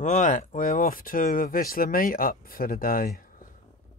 Right, we're off to a Vizsla meetup for the day.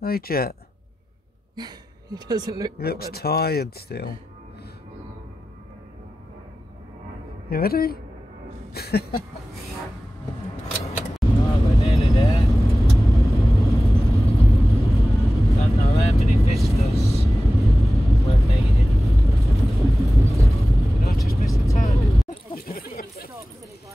Hey Jett, He doesn't look. he looks tired still. You ready?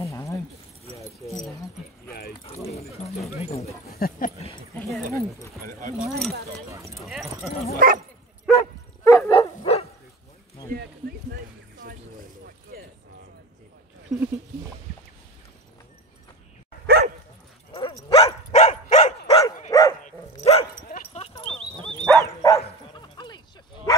Hello, hello.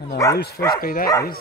Know whose frisbee that is.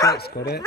Jett's got it.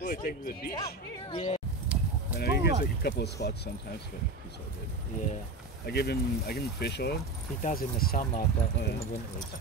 Really take him to the beach. Yeah. I know he gets like a couple of spots sometimes, but he's all good. Yeah. I give him I give him fish oil. He does in the summer, but Oh, in the winter it's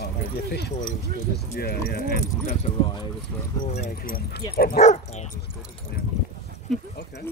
Oh, good. the fish oil's good, isn't it? Yeah, yeah, and sometimes a raw egg as well. Raw egg, yeah. Yeah. Mustard powder's good, isn't it? Okay.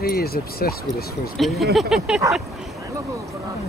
He is obsessed with this frisbee. I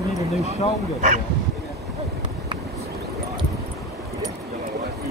need a new shoulder for him.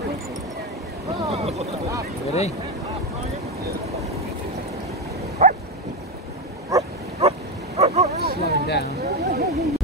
Ready? Slowing down.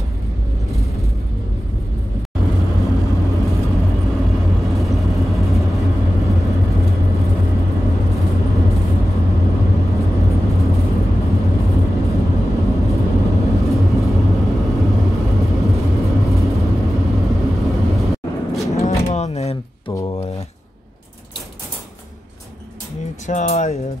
You tired?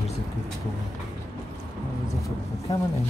He's a good boy. Oh, he's a good boy. Come on in.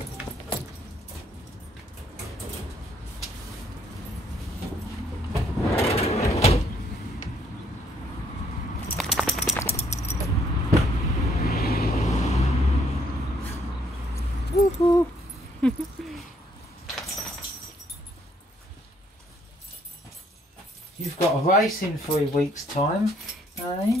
You've got a race in three weeks' time, eh?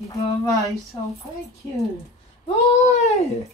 You've got a race? Oh, thank you. Oi!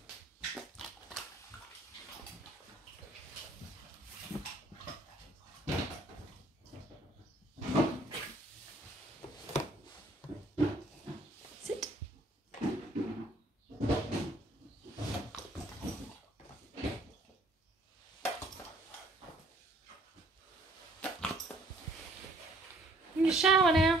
In the shower now.